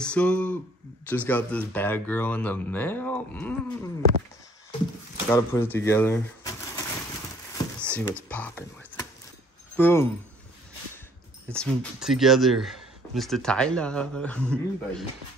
So just got this bad girl in the mail. Mm. Gotta put it together. Let's see what's popping with it. Boom. It's together, Mr. Tyler.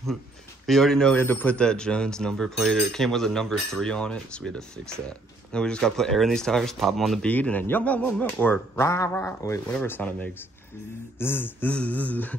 we already know we had to put that Jones number plate. It came with a number three on it, so we had to fix that. Then we just gotta put air in these tires, pop them on the bead, and then yum yum yum yum, or rah rah. Wait, whatever sound it makes. All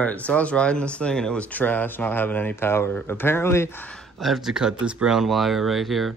right, so I was riding this thing and it was trash, not having any power. Apparently, I have to cut this brown wire right here.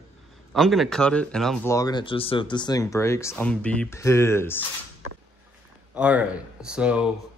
I'm gonna cut it and I'm vlogging it just so if this thing breaks, I'm be pissed. All right, so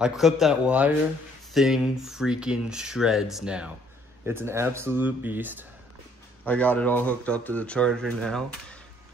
I clipped that wire. Thing freaking shreds now. It's an absolute beast. I got it all hooked up to the charger now.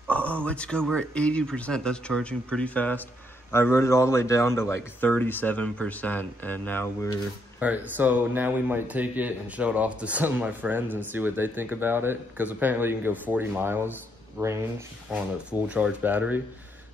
Oh, let's go. We're at 80%. That's charging pretty fast. I wrote it all the way down to like 37% and now we're... All right, so now we might take it and show it off to some of my friends and see what they think about it. Because apparently you can go 40 miles range on a full charge battery.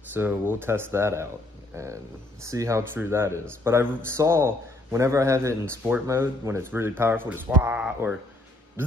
So we'll test that out and see how true that is. But I saw whenever I have it in sport mode, when it's really powerful, just wah, or it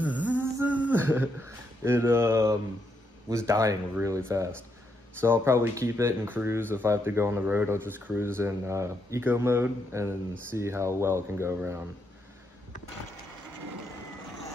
um, was dying really fast. So I'll probably keep it and cruise. If I have to go on the road, I'll just cruise in uh, eco mode and see how well it can go around.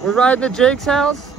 We're riding to Jake's house.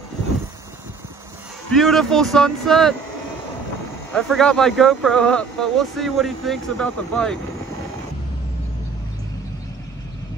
Beautiful sunset. I forgot my GoPro up, but we'll see what he thinks about the bike.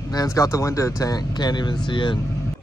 Man's got the window tank, can't even see in.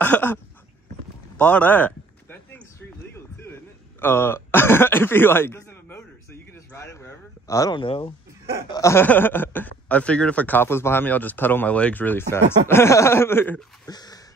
Bought that. That thing's street legal too, isn't it? Uh, if you like. It doesn't have a motor, so you can just ride it wherever? I don't know. I figured if a cop was behind me, I'll just pedal my legs really fast.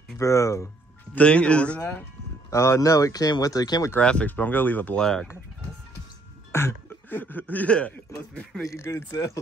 Bro. Thing Did order is, that? uh, no, it came with it. It came with graphics, but I'm gonna leave it black. yeah. Must be making good in sales.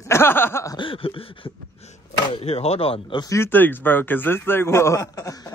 Alright, here, hold on. A few things, bro, because this thing will.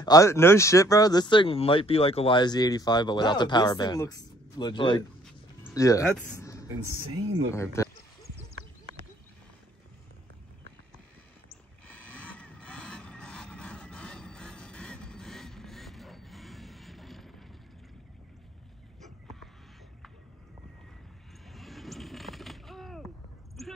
I, no shit, bro. This thing might be like a YZ85, but without No, the power this thing band. looks legit. Like, yeah. That's insane looking. Alright, bet.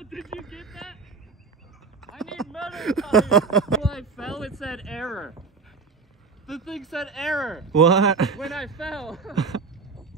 Did you get that? I need metal tires. when I fell, it said error. The thing said error What? when I fell.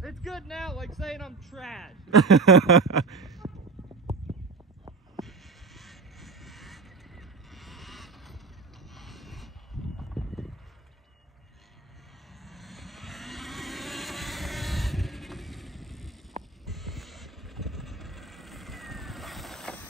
it's good now, like saying I'm trash.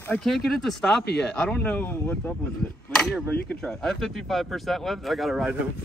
I can't get it to stop yet. I don't know what's up with it. But here, bro, you can try. it. I have 55% left. I gotta ride home.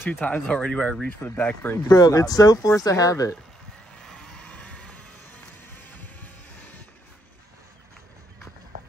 Two times already where I reached for the back brake. Bro, not it's so forced to have it.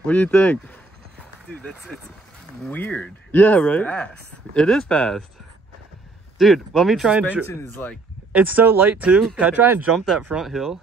What do you think? Dude, that's it's weird. Yeah, right? Fast. It is fast. Dude, let me The try and. suspension is like It's so light too. Can I try and jump that front hill?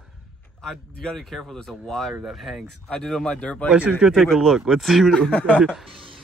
I you gotta be careful. There's a wire that hangs. I did it on my dirt bike. Let's just go it- it take a look. Let's see. What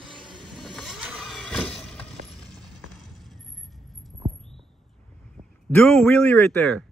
Do a wheelie right there.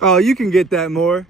Oh, you can get that more.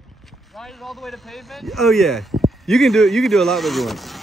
Ride it all the way to pavement. Oh yeah, you can do it. You can do a lot bigger ones.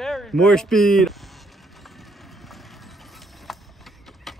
Scary. More bro. speed.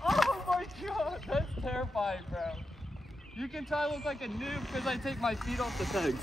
Oh my god, that's terrifying, bro. You can tell I look like a noob because I take my feet off the pegs.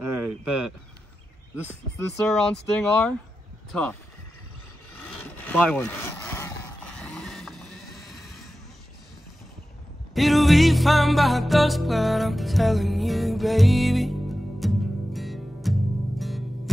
Alright, bet. This the Suron Sting R? Tough. Buy one. It'll be fine by dusk, but I'm telling you,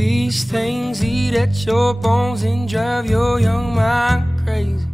These things eat at your bones and drive your young mind crazy.